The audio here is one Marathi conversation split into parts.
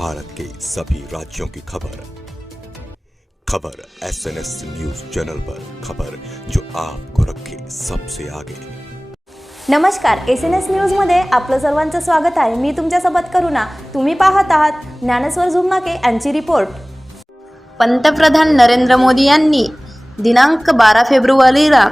भारत के सभी राज्यों की खबर। खबर S N S news channel पर खबर जो आपको रखे सबसे आगे। नमस्कार एस एन एस न्यूजमध्ये आपलं सर्वांचं स्वागत आहे. मी तुमच्यासोबत करुणा. तुम्ही पाहत आहात ज्ञानेश्वर झुमनाके यांची रिपोर्ट. पंतप्रधान नरेंद्र मोदी यांनी दिनांक बारा फेब्रुवारीला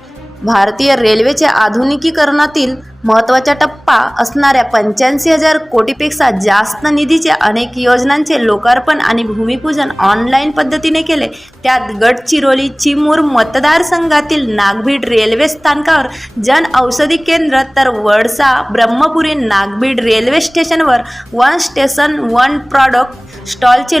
भारतीय रेल्वेच्या आधुनिकीकरणातील महत्त्वाचा टप्पा असणाऱ्या पंच्याऐंशी हजार कोटीपेक्षा जास्त निधीच्या अनेक योजनांचे लोकार्पण आणि भूमिपूजन ऑनलाईन पद्धतीने केले. त्यात गडचिरोली चिमूर मतदारसंघातील नागभीड रेल्वे स्थानकावर जन औषधी केंद्र तर वडसा ब्रह्मपुरी नागभीड रेल्वे स्टेशनवर वन स्टेशन वन प्रॉडक्ट स्टॉलचे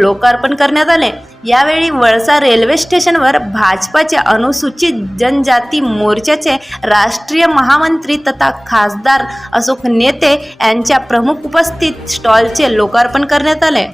लोकार्पण करण्यात आले. यावेळी वळसा रेल्वे स्टेशनवर भाजपाचे अनुसूचित जनजाती मोर्चाचे राष्ट्रीय महामंत्री तथा खासदार अशोक नेते यांच्या प्रमुख उपस्थित स्टॉलचे लोकार्पण करण्यात आले.